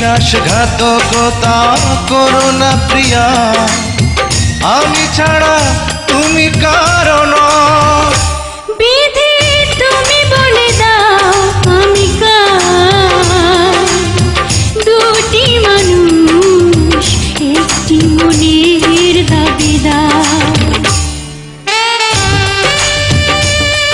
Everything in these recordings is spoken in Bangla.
বিশ্বাসঘাতকতা করো না প্রিয়া। আমি ছাড়া তুমি কারণ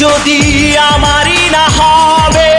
যদি আমারই না হবে,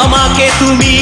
আমাকে তুমি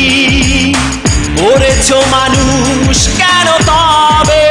করেছ মানুষ কেন তবে?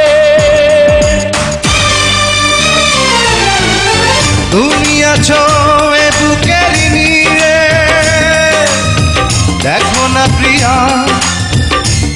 তুমি আছো এ দেখো না প্রিয়া,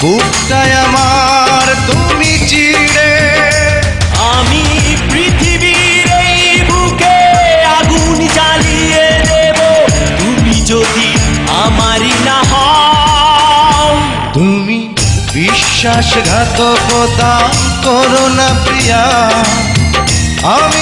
বুকটায় আমার তুমি যদি আমারই না হও। তুমি বিশ্বাসঘাতকতা করো না প্রিয়া। আমি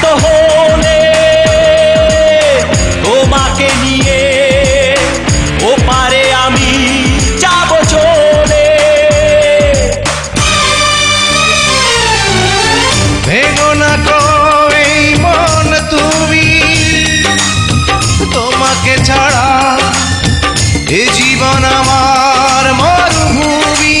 জীবন আমার মরুভূমি।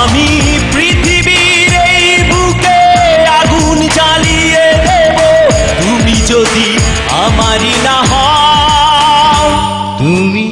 আমি পৃথিবীর এই বুকে আগুন জ্বালিয়ে দেব। তুমি যদি আমারই না হও, তুমি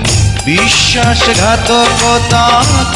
বিশ্বাসঘাতকতা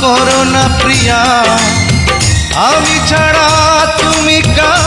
করো না প্রিয়া। আমি ছাড়া তুমি কারণ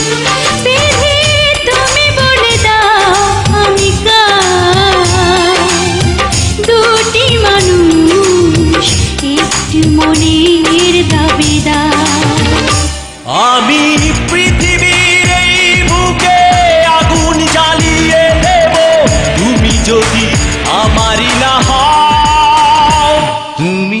আমারই না হও। তুমি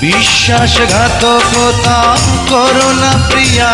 বিশ্বাসঘাতকতা করো না প্রিয়া।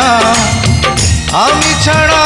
আমি ছাড়া